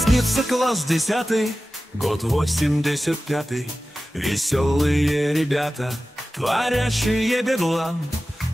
снится класс десятый, год восемьдесят пятый. Веселые ребята, творящие бедлам.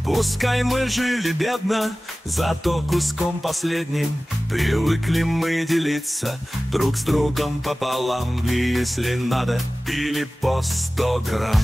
Пускай мы жили бедно, зато куском последним Привыкли мы делиться друг с другом пополам И если надо, пили по сто грамм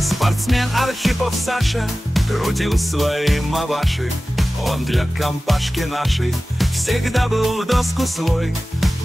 Спортсмен Архипов Саша крутил свои маваши Он для компашки нашей всегда был в доску свой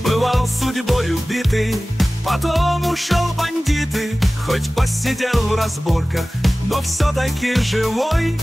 Бывал судьбой убитый, потом ушел бандиты. Хоть посидел в разборках, но все-таки живой.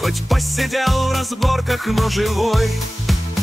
Хоть посидел в разборках, но живой.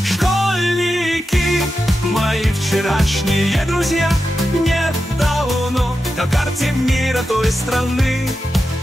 Школьники, мои вчерашние друзья Не давно на карте мира той страны.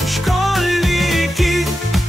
Школьники,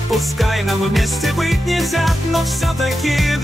пускай нам вместе быть нельзя Но все-таки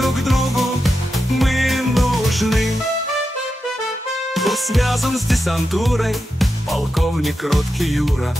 Связан с десантурой. Полковник Роткий Юра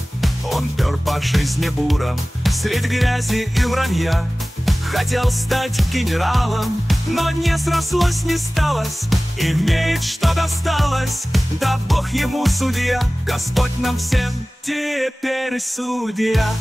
Он пер по жизни буром. Средь грязи и вранья Хотел стать генералом, но не срослось, не сталось Имеет, что досталось, да Бог ему судья Господь нам всем теперь судья.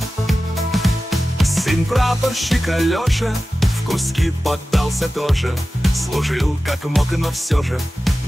Сын прапорщика Леша в куски поддался тоже Служил как мог, но все же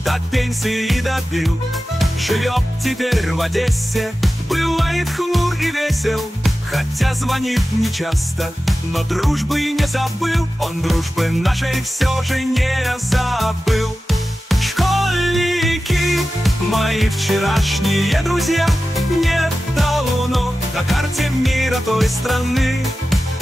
до пенсии добил. Живет теперь в Одессе, бывает хмур и весел. Хотя звонит нечасто, но дружбы не забыл. Он дружбы нашей все же не забыл. Школьники, мои вчерашние друзья Не давно на карте мира той страны.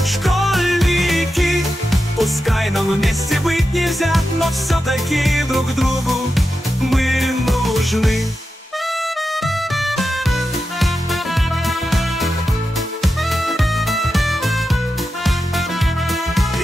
Школьники, пускай нам вместе быть нельзя Но все-таки друг другу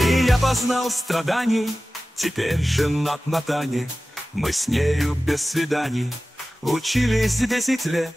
И я познал страданий, теперь женат на Тане. Мы с нею без свиданий учились десять лет.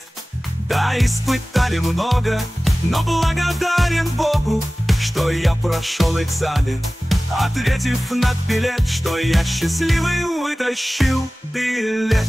Да, испытали много, но благодарен Богу, что я прошел экзамен. Ответив на билет, что я счастливый вытащил билет.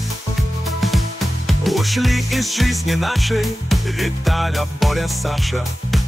Ушли из жизни нашей Виталя, Боря, Саша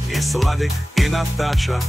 И Славик, и Наташа.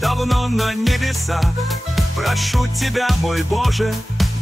Давно на небесах Прошу тебя, мой Боже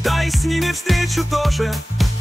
Дай с ними встречу тоже.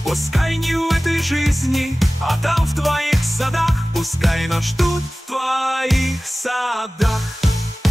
Пускай не в этой жизни А там в твоих садах. Пускай нас ждут в твоих садах.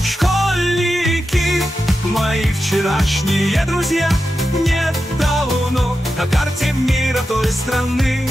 Школьники, мои вчерашние друзья Не давно на карте мира той страны.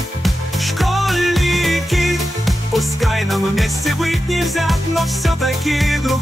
Школьники, пускай нам вместе быть нельзя Но все-таки друг